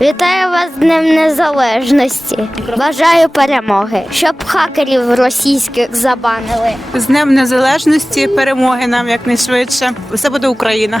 Вітаю вас з Днем Незалежності. Бажаю перемоги, щоб хакерів російських забанили. З Днем Незалежності, перемоги нам якнайшвидше. Все буде Україна.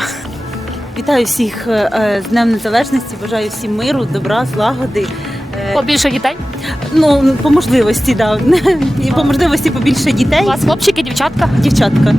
Вітаю всіх е, е, з Днем Незалежності. Бажаю всім миру, добра, злагоди. Е, Побільше дітей? Ну, по можливості, да. І по можливості побільше дітей. У вас хлопчики, дівчатка? Дівчатка.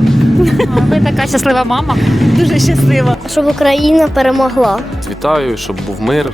Ви така щаслива мама. Дуже щаслива. Щоб Україна перемогла. Вітаю, щоб був мир,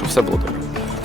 щоб все було добре.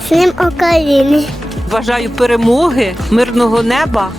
Всім України. Бажаю перемоги, мирного неба,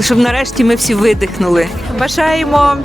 щоб нарешті ми всі видихнули. Бажаємо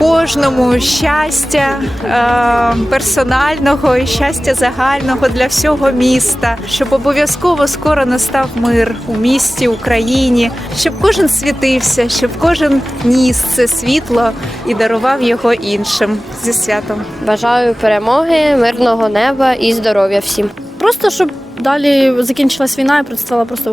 кожному щастя е, персонального і щастя загального для всього міста, щоб обов'язково скоро настав мир у місті, Україні, щоб кожен світився, щоб кожен ніс це світло і дарував його іншим зі святом. Бажаю перемоги, мирного неба і здоров'я всім. Просто щоб далі закінчилась війна і процвітала просто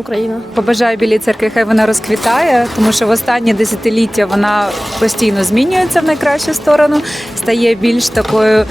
Україна. Побажаю білій церкві, хай вона розквітає, тому що в останні десятиліття вона постійно змінюється в найкращу сторону, стає більш такою е,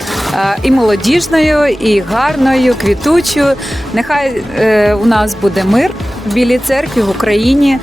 і молодіжною, і гарною, квітучою. Нехай е, у нас буде мир в білій церкві в Україні.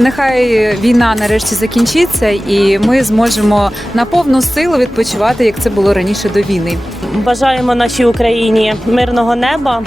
Нехай війна нарешті закінчиться, і ми зможемо на повну силу відпочивати, як це було раніше до війни. Бажаємо нашій Україні мирного неба,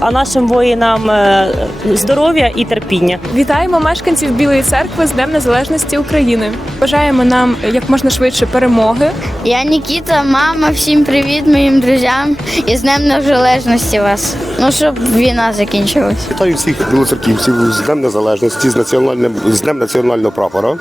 а нашим воїнам е, здоров'я і терпіння. Вітаємо мешканців Білої церкви з Днем Незалежності України. Бажаємо нам як можна швидше перемоги. Я Нікіта, мама, всім привіт моїм друзям і з Днем Незалежності вас. Ну, щоб війна закінчилась. Вітаю всіх білоцерківців з Днем Незалежності, з національним з Днем національного прапора.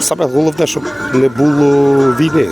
Саме головне, щоб не було війни,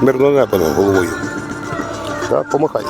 мирного неба над головою. Так, помахай.